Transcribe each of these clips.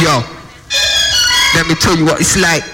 Yo, let me tell you what it's like.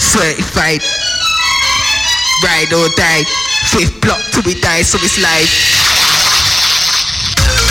Certified, ride or die. Fifth block till we die, so it's live.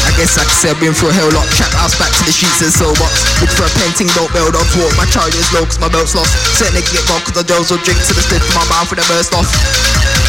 I guess I could say I've been through a hell lot. Trap house back to the streets and so box. Look for a painting, don't build off. Walk my charges low cause my belt's lost. Certain nigga get gone cause the girls will drink to the stiff in my mouth with a burst off.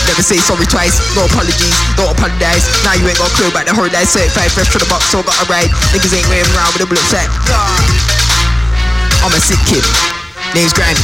Never say sorry twice, no apologies, don't apologize. Now you ain't got a clue about the whole day. Certified fresh from the box, so got a ride. Niggas ain't wearing around with a blue set. I'm a sick kid, name's Grammy.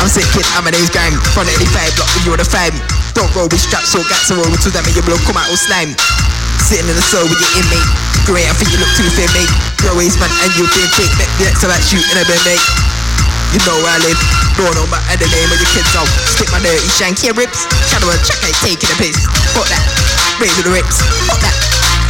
I'm a sick kid, I'm a name's. Front of 85 block you on the five. Don't roll with straps or gats or roll with them and your blood come out all slimy. Sitting in the cell with your inmate. Great, I think you look too thin, mate. Grow ways, man, and you've been fake. Met the next about shooting a bit, mate. You know where I live. Don't know my the name of your kids out. Stick my dirty shanky ribs. Shadow and check ain't taking a piss. Fuck that. Raise with the rips. Fuck that.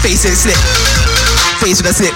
Face in slip. Face with a slip.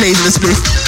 Blaze with a spliff.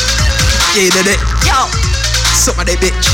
Yeah, did it. Yo. Suck my day, bitch.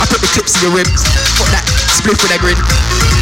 I put the clips in your ribs. Fuck that. split with a grin.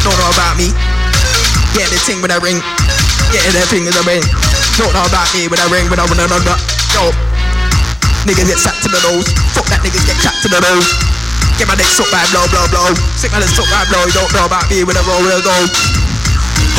Don't know about me. Get the ting with I ring. Get that thing when I ring. Don't know about me with I ring, when I wanna know that. Yo. Niggas get sacked to the nose. Fuck that niggas get capped to the nose. Get my dick sucked by blow, blow, blow. Sick my dick sucked by blow. You don't know about me with I roll, when I go.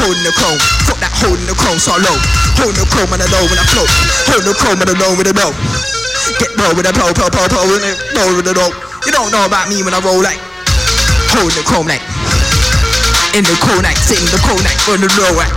Holding the chrome. Fuck that holding the chrome so low. Holding the chrome when I know when I float. Holding the chrome when I know when I know. Get blow with a blow, blow, blow, blow, with a blow, with a blow. You don't know about me when I roll like. Holding the chrome like. In the cold night, sitting the cold night, on the low right.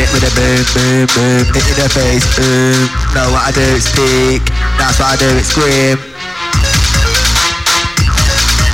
Lit with a boom, boom, boom, hit in the face, boom. Know what I do, speak. That's what I do, it's grim.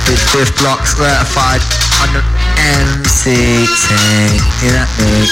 Big fifth block certified on the MC team. You know me?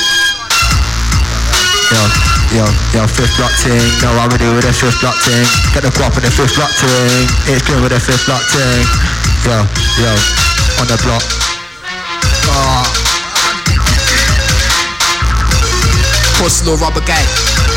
Yo, yo, yo, fifth block team. Know what we do with the fifth block team. Get the guap in the fifth block team. It's grim with the fifth block team. Yo, yo, on the block. Ah. Oh. Hustler, rubber guy.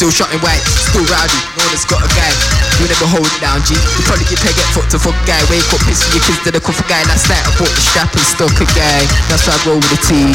Still shotting white, still rowdy, no one has got a guy. We never hold it down, G. You probably get paid, get to fuck guy. Wake up, piss your kids to the cough a guy. Last night I bought the strap and stuck a guy. That's why I roll with the T.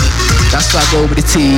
That's why I roll with the T.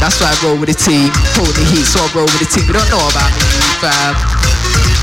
That's why I roll with the T. Hold the heat, so I roll with the T. You don't know about me, fam.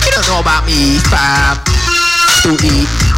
You don't know about me, fam. Still eat.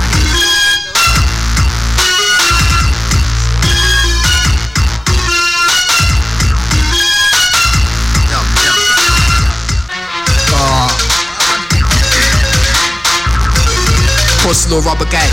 Hustler, rubber guy.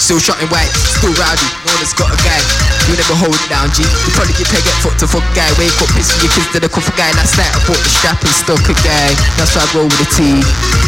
Still shotting white, still rowdy, no one has got a guy. You never hold it down, G. You probably get paid, get fucked to fuck guy. Wake up, piss your kids to the cuff a guy. Last night I bought the strap and stuck a guy. That's why I roll with the T.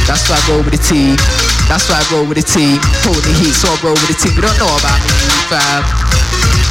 That's why I roll with the T. That's why I roll with the T. Hold the heat, so I roll with the T. You don't know about me, fam.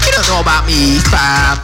You don't know about me, fam.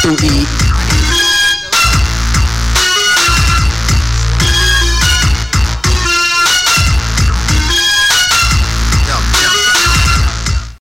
Still eat.